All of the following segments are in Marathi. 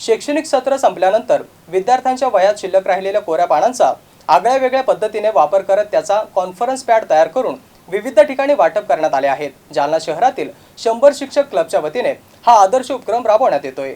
शैक्षणिक सत्र संपल्यानंतर विद्यार्थ्यांच्या वयात शिल्लक राहिलेल्या कोऱ्या पानांचा आगळ्या वेगळ्या पद्धतीने वापर करत त्याचा कॉन्फरन्स पॅड तयार करून विविध ठिकाणी वाटप करण्यात आले आहेत. जालना शहरातील शंभर शिक्षक क्लबच्या वतीने हा आदर्श उपक्रम राबवण्यात येतोय.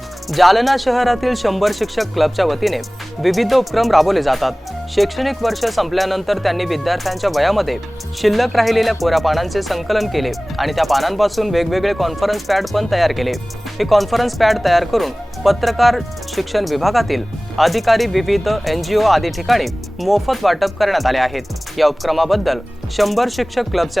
जालना शहरातील शंभर शिक्षक क्लबच्या वतीने विविध उपक्रम राबवले जातात. शैक्षणिक वर्ष संपल्यानंतर त्यांनी विद्यार्थ्यांच्या वयामध्ये शिल्लक राहिलेल्या कोऱ्या पानांचे संकलन केले आणि त्या पानांपासून वेगवेगळे कॉन्फरन्स पॅड पण तयार केले. हे कॉन्फरन्स पॅड तयार करून पत्रकार शिक्षण विभागातील अधिकारी विविध एन जी ओ आदी ठिकाणी मोफत वाटप करण्यात आले आहेत. या उपक्रमाबद्दल शंभर शिक्षक क्लबचे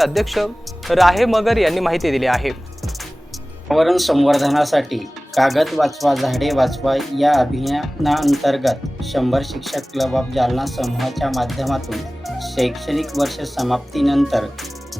अध्यक्ष राहे मगर यांनी माहिती दिली आहे. संवर्धनासाठी कागद वाचवा झाडे वाचवा या अभियानाअंतर्गत शंभर शिक्षक क्लब ऑफ जालना समूहाच्या माध्यमातून शैक्षणिक वर्ष समाप्तीनंतर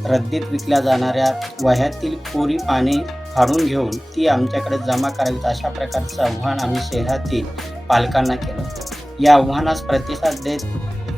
रद्दीत विकल्या जाणाऱ्या वह्यातील कोरी पाने फाडून घेऊन ती आमच्याकडे जमा करावीत अशा प्रकारचं आव्हान आम्ही शहरातील पालकांना केलं या आव्हानास प्रतिसाद देत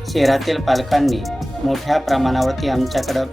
शहरातील पालकांनी मोठ्या प्रमाणावरती आमच्याकडं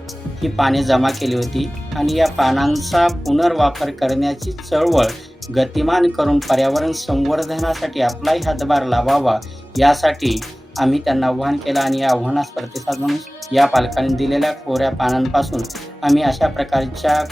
ही पाने जमा केली होती आणि या पानांचा पुनर्वापर करण्याची चळवळ गतिमान करून पर्यावरण संवर्धनासाठी आपलाही हातभार लावावा यासाठी आम्ही त्यांना आव्हान केलं आणि या आव्हानास प्रतिसाद म्हणून या पालकांनी दिलेल्या कोऱ्या पानांपासून आम्ही अशा प्रकारच्या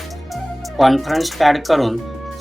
कॉन्फरन्स पॅड करून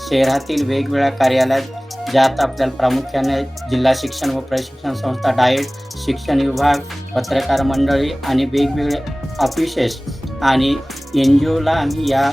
शहरातील वेगवेगळ्या कार्यालयात ज्यात आपल्याला प्रामुख्याने जिल्हा शिक्षण व प्रशिक्षण संस्था डाएट शिक्षण विभाग पत्रकार मंडळी आणि वेगवेगळे ऑफिसेस आणि एन जी ओला आम्ही या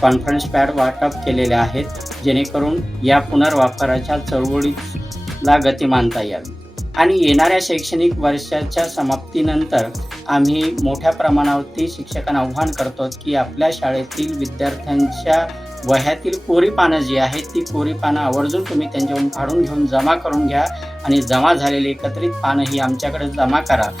कॉन्फरन्स पॅड वाटप केलेले आहेत. जेणेकरून या पुनर्वापराच्या चळवळीला गतिमानता यावी. आणि येणाऱ्या शैक्षणिक वर्षाच्या समाप्तीनंतर आम्ही मोठ्या प्रमाणावरती शिक्षकांना आव्हान करतो की आपल्या शाळेतील विद्यार्थ्यांच्या वह्यातील कोरी पानं जी आहेत ती कोरी पानं आवर्जून तुम्ही त्यांच्याकडून काढून घेऊन जमा करून घ्या आणि जमा झालेली एकत्रित पानं ही आमच्याकडे जमा करा.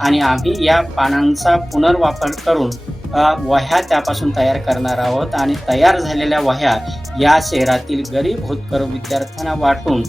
आणि आम्ही या पानांचा पुनर्वापर करून वह्या त्यापासून तयार करणार आहोत आणि तयार झालेल्या वह्या या शहरातील गरीब होतकर विद्यार्थ्यांना वाटून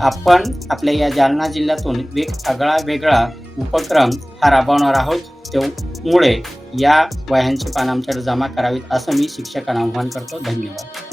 आपण आपल्या या जालना जिल्ह्यातून वेग आगळा वेगळा उपक्रम हा राबवणार आहोत. त्यामुळे या वह्यांचे पान आमच्याकडे जमा करावीत असं मी शिक्षकांना आव्हान करतो. धन्यवाद.